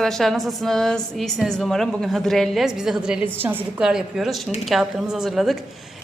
Arkadaşlar nasılsınız? İyisiniz umarım. Bugün Hıdrellez. Biz de Hıdrellez için hazırlıklar yapıyoruz. Şimdi kağıtlarımızı hazırladık.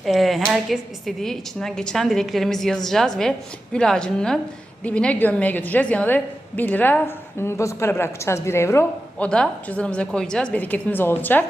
Ee, herkes istediği içinden geçen dileklerimizi yazacağız ve gül ağacının dibine gömmeye götüreceğiz. Yanına da 1 lira m, bozuk para bırakacağız 1 euro. O da cüzdanımıza koyacağız. Bereketimiz olacak.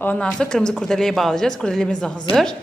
Ondan sonra kırmızı kurdeleye bağlayacağız. Kurdelemiz de hazır.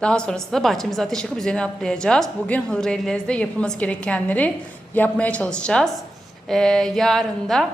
Daha sonrasında bahçemize ateş yakıp üzerine atlayacağız. Bugün Hıdrellez'de yapılması gerekenleri yapmaya çalışacağız. Ee, yarın da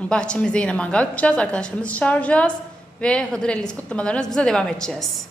Bahçemizde yine mangal yapacağız. Arkadaşlarımızı çağıracağız. Ve Hıdır Ellez kutlamalarına bize devam edeceğiz.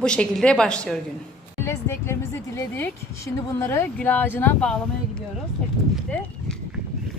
Bu şekilde başlıyor gün. Ellez dileklerimizi diledik. Şimdi bunları gül ağacına bağlamaya gidiyoruz hep birlikte.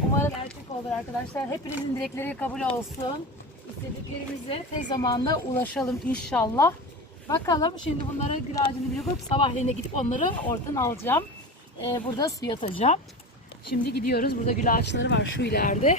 Umarım gerçek olur arkadaşlar. Hepinizin dilekleri kabul olsun. İstediklerimize tez zamanda ulaşalım inşallah. Bakalım şimdi bunları gül ağacına bırakıp sabahleyin gidip onları oradan alacağım. Ee, burada suya atacağım. Şimdi gidiyoruz. Burada gül ağaçları var şu ileride.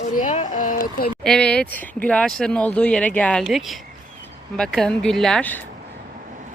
Oraya e, koy. Evet, gül ağaçlarının olduğu yere geldik. Bakın güller.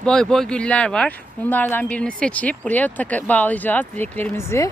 Boy boy güller var. Bunlardan birini seçip buraya bağlayacağız dileklerimizi.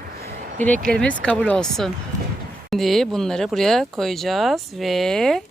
Dileklerimiz kabul olsun. Şimdi bunları buraya koyacağız ve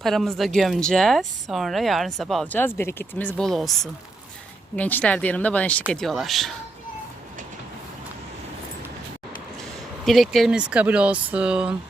paramızı da gömeceğiz. Sonra yarın sabah alacağız. Bereketimiz bol olsun. Gençler de yanımda bana eşlik ediyorlar. Dileklerimiz kabul olsun.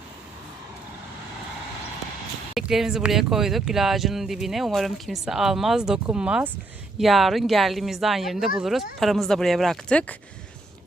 Dileklerimizi buraya koyduk. Gül ağacının dibine. Umarım kimse almaz, dokunmaz. Yarın geldiğimizde aynı yerinde buluruz. Paramızı da buraya bıraktık.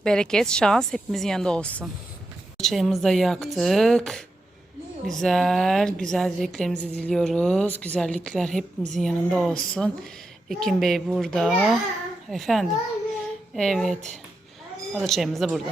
Bereket, şans hepimizin yanında olsun. Çayımızı da yaktık. Güzel, güzel dileklerimizi diliyoruz. Güzellikler hepimizin yanında olsun. Ekim Bey burada. Efendim. Evet. Ada çayımız da burada.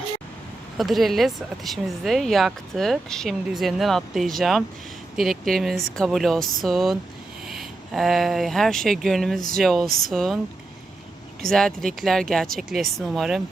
Hıdrellez ateşimizi de yaktık. Şimdi üzerinden atlayacağım. Dileklerimiz kabul olsun. Ee, her şey gönlümüzce olsun. Güzel dilekler gerçekleşsin umarım.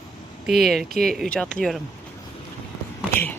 1, 2, 3 atlıyorum. İki.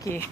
İki.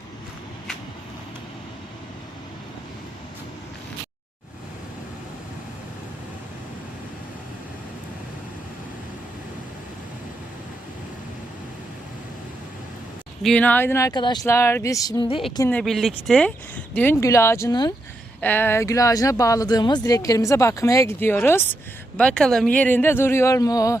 Günaydın arkadaşlar. Biz şimdi Ekin'le birlikte dün gül ağacının e, gül ağacına bağladığımız dileklerimize bakmaya gidiyoruz. Bakalım yerinde duruyor mu?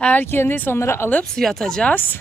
Eğer yerindeyse onları alıp suya atacağız.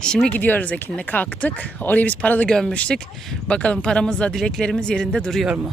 Şimdi gidiyoruz Ekin'le kalktık. Oraya biz para da gömmüştük. Bakalım paramızla dileklerimiz yerinde duruyor mu?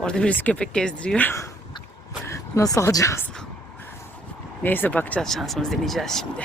Orada birisi köpek gezdiriyor. Nasıl alacağız? Neyse bakacağız şansımız deneyeceğiz şimdi.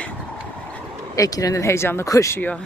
Önünden heyecanla koşuyor.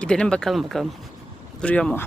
Gidelim bakalım bakalım. Duruyor mu?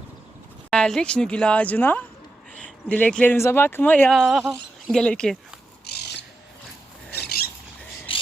Geldik şimdi gül ağacına. Dileklerimize bakma ya. Gel Ekin.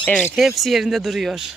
Evet hepsi yerinde duruyor.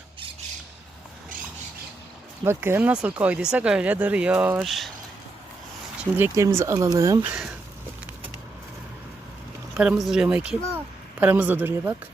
Bakın nasıl koyduysak öyle duruyor. Şimdi dileklerimizi alalım. Paramız duruyor mu Ekin? Paramız da duruyor bak.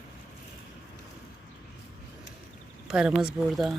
Paramız burada.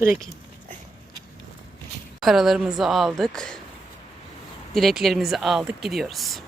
Ekin. Paralarımızı aldık. Dileklerimizi aldık. Gidiyoruz.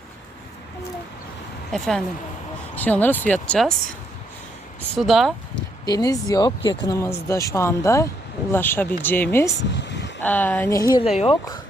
Efendim. Şimdi onları suya atacağız. Suda deniz yok yakınımızda şu anda ulaşabileceğimiz. Ee, nehir de yok.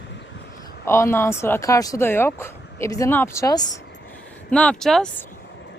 Ondan sonra akarsu da yok. E biz de ne yapacağız? Ne yapacağız?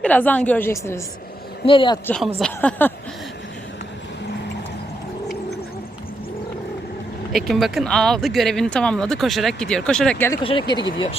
Birazdan göreceksiniz. Nereye atacağımızı. Ekim bakın aldı görevini tamamladı koşarak gidiyor. Koşarak geldi koşarak geri gidiyor.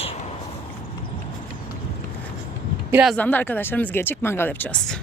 Birazdan da arkadaşlarımız gelecek mangal yapacağız.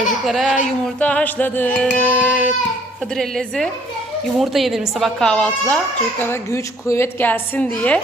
Çocuklara yumurta haşladık. Kadir Ellezi yumurta yedirmiş sabah kahvaltıda. Çocuklara güç kuvvet gelsin diye.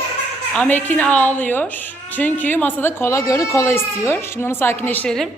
Ama Ekin ağlıyor. Çünkü masada kola gördü kola istiyor. Şimdi onu sakinleştirelim.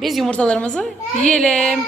Biz yumurtalarımızı yiyelim.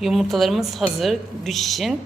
Yumurtalarımız hazır güç için.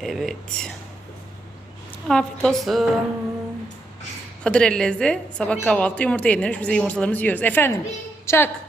Evet. Afiyet olsun. Kadir Ellezi sabah kahvaltı yumurta yenilmiş. Bize yumurtalarımızı yiyoruz. Efendim çak.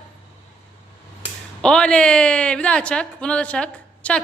Oley. Bir daha çak. Buna da çak. Çak.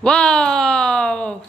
Wow.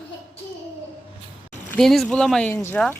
Deniz bulamayınca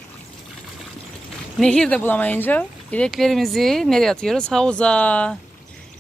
Nehir de bulamayınca dileklerimizi nereye atıyoruz? Havuza.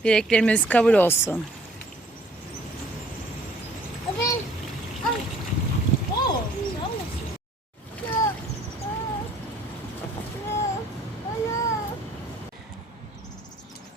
Dileklerimiz kabul olsun.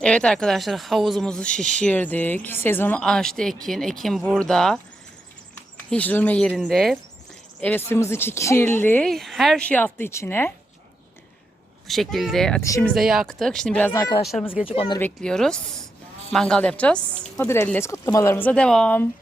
Evet arkadaşlar havuzumuzu şişirdik. Sezonu açtı Ekin. Ekin burada. Hiç durma yerinde. Evet suyumuz içi kirli. Her şey attı içine. Bu şekilde ateşimizi de yaktık. Şimdi birazdan arkadaşlarımız gelecek onları bekliyoruz. Mangal yapacağız. Hadi Elles kutlamalarımıza devam.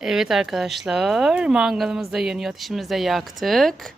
Evet arkadaşlar mangalımız da yanıyor. Ateşimizi de yaktık.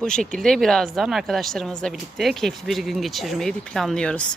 Bu şekilde birazdan arkadaşlarımızla birlikte keyifli bir gün geçirmeyi planlıyoruz.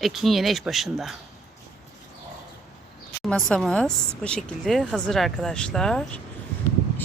Ekin yine iş başında. Masamız bu şekilde hazır arkadaşlar.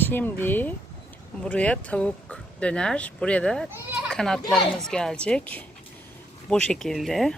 Şimdi buraya tavuk döner. Buraya da kanatlarımız gelecek. Bu şekilde.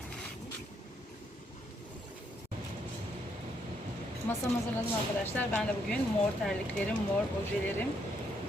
Masamı hazırladım arkadaşlar. Ben de bugün mor terliklerim, mor ojelerim,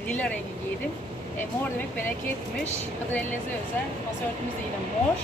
lila rengi giydim. E, mor demek bereketmiş. Hıdrelleze özel. Masa örtümüz de yine mor.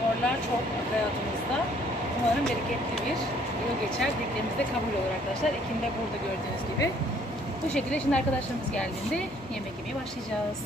Morlar çok hayatımızda. Umarım bereketli bir yıl geçer. Dileklerimiz de kabul olur arkadaşlar. Ekim burada gördüğünüz gibi. Bu şekilde şimdi arkadaşlarımız geldiğinde yemek yemeye başlayacağız.